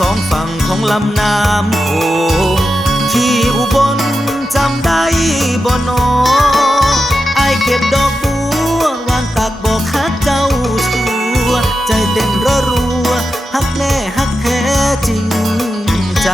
สองฝั่งของลำน้ำโขงที่อุบลจำได้บ่นอไอเก็บดอกบัววางตากบอกฮักเจ้าชัวใจเต้นระรัวฮักแน่ฮักแท้จริงใจ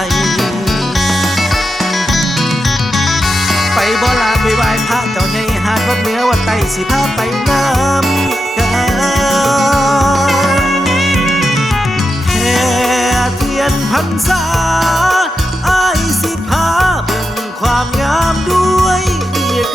ไปบ่ลาไปไหว้พระเจ้าในหาดวัดเหนือวัดไตสิพาไปน้ำ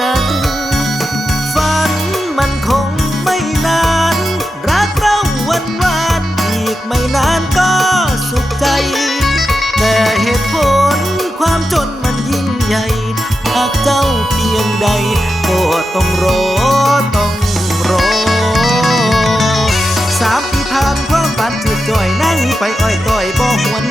กัน ฝันมันคงไม่นาน รักเราวันวานอีกไม่นานก็สุขใจ แต่เหตุผลความจนมันยิ่งใหญ่หากเจ้าเพียงใด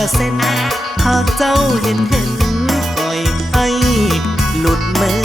ากระเซ็นหากเจ้าเห็นเห็นปล่อยให้หลุดมือ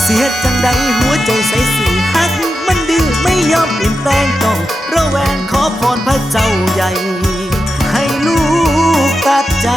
เสียจังใดหัวใจใสสื่อฮักมันดื้อไม่ยอมเปลี่ยนแปลงต้องระแวงขอพรพระเจ้าใหญ่ ให้ลูกตัดใจ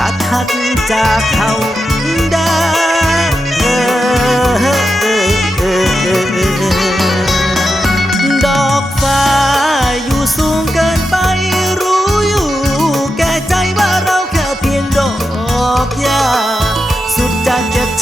ตัดหักจากเขา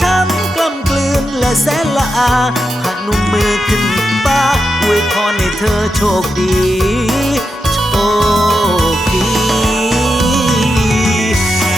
ช้ำกล้ำกลืนและแสนละอาหนุ่มมือขึ้นฟ้าอวยพรให้เธอโชคดี โชคดี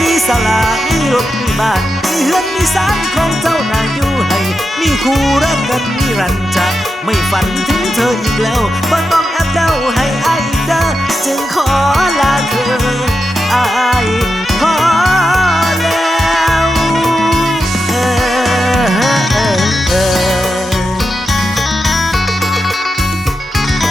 มีสลามีรถมีบ้านมีเฮือนมีสารของเจ้านายอยู่ให้ มีคู่รักกันนิรันดร์จะไม่ฝันถึง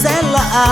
แสนละอา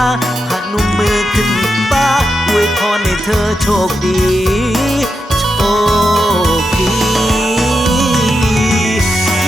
หักนุ่มมือขึ้นฟ้าอวยพรให้เธอโชคดี โชคดี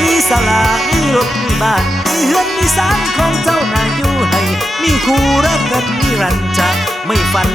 มีสลามีรถมีบ้านมีเฮือนมีสารของเจ้านาอยู่ให้ มีคู่รักกันนิรันดร์จะไม่ฝัน